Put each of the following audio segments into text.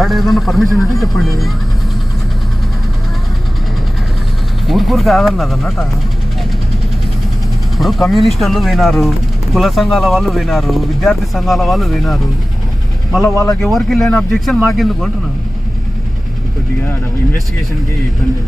ఎవరు మీ కాడ ఏదన్నా పర్మిషన్ ఉంటే చెప్పండి. ఊరుకూరు కాదన్నది అన్నట ఇప్పుడు కమ్యూనిస్ట్ వాళ్ళు వినారు కుల సంఘాల వాళ్ళు వినారు విద్యార్థి సంఘాల వాళ్ళు వినారు మళ్ళీ వాళ్ళకి ఎవరికి లేని అబ్జెక్షన్ మాకెందుకు అంటున్నాను? కొద్దిగా ఇన్వెస్టిగేషన్కి ఇబ్బంది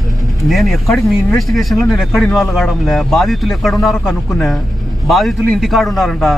నేను ఎక్కడికి మీ ఇన్వెస్టిగేషన్లో నేను ఎక్కడ ఇన్వాల్వ్ కావడంలే. బాధితులు ఎక్కడున్నారో కనుక్కున్నా. బాధితులు ఇంటికాడ ఉన్నారంట.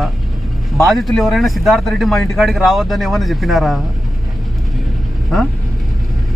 బాధితులు ఎవరైనా సిద్ధార్థ రెడ్డి మా ఇంటికాడికి రావద్దని ఏమన్నా చెప్పినారా?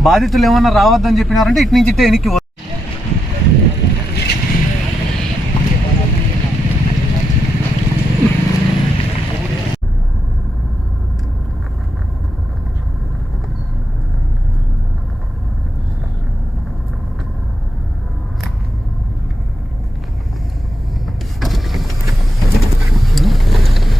బాధితులు ఏమన్నా రావద్దని చెప్పినారంటే ఇటు నుంచి ఇట్టే వెనక్కి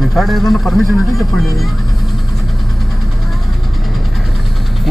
మీ కాడ ఏదన్నా పర్మిషన్ ఉంటే చెప్పండి.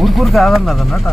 ఊరుకూరు కాదన్నది అన్నట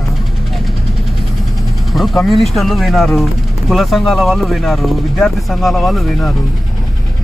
ఇప్పుడు కమ్యూనిస్ట్ వాళ్ళు వినారు కుల సంఘాల వాళ్ళు వినారు విద్యార్థి సంఘాల వాళ్ళు వినారు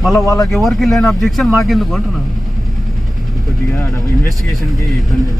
మళ్ళీ వాళ్ళకి ఎవరికి లేని అబ్జెక్షన్ మాకెందుకు అంటున్నాను కొద్దిగా ఇన్వెస్టిగేషన్కి ఇబ్బంది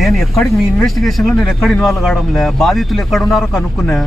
నేను ఎక్కడికి మీ ఇన్వెస్టిగేషన్లో నేను ఎక్కడ ఇన్వాల్వ్ కావడంలే బాధితులు ఎక్కడున్నారో కనుక్కున్నా.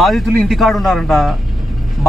బాధితులు ఇంటికాడ ఉన్నారంట.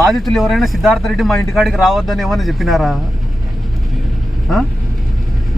బాధితులు ఎవరైనా సిద్ధార్థ రెడ్డి మా ఇంటికాడికి రావద్దని ఏమన్నా చెప్పినారా?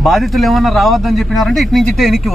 బాధితులు ఏమన్నా రావద్దని చెప్పినారంటే ఇటు నుంచి ఇట్టే ఎనికి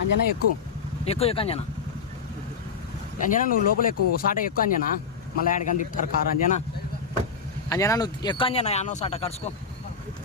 అంజనా ఎక్కువ ఎక్కువ ఎక్కువ అంజనా. అంజనా నువ్వు లోపల ఎక్కువ సాట ఎక్కువ అంజనా? మళ్ళీ ఆడికని తిప్పుతారు కారు? అంజనా? అంజనా నువ్వు ఎక్కువ అంజనా? యానో సాట కడుచుకో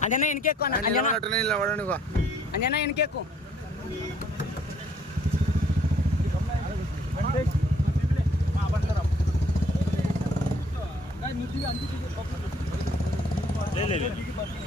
అంజనా ఇంకెక్కువ అంజనా. అంజనా ఇంకెక్కువ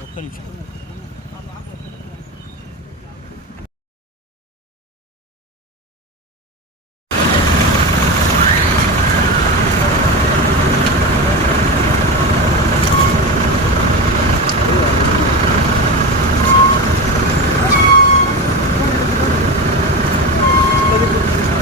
ఒక్క నిమిషం.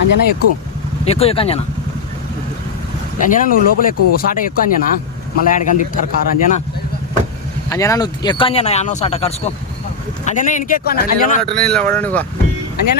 అంజనా ఎక్కువ ఎక్కువ ఎక్కువ అంజనా. అంజనా నువ్వు లోపల ఎక్కువ సాట ఎక్కువ అంజనా. మళ్ళీ ఆడికని తిప్పుతారు కారు అంజనా. అంజనా నువ్వు ఎక్కువ అంజనా యానో సాట కడుచుకో అంజనా ఇంకెక్కువ అంజనా. అంజనా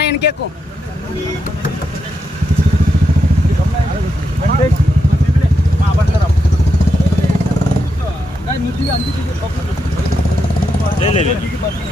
లేదు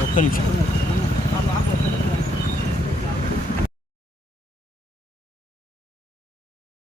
ఒక్క నిమిషం.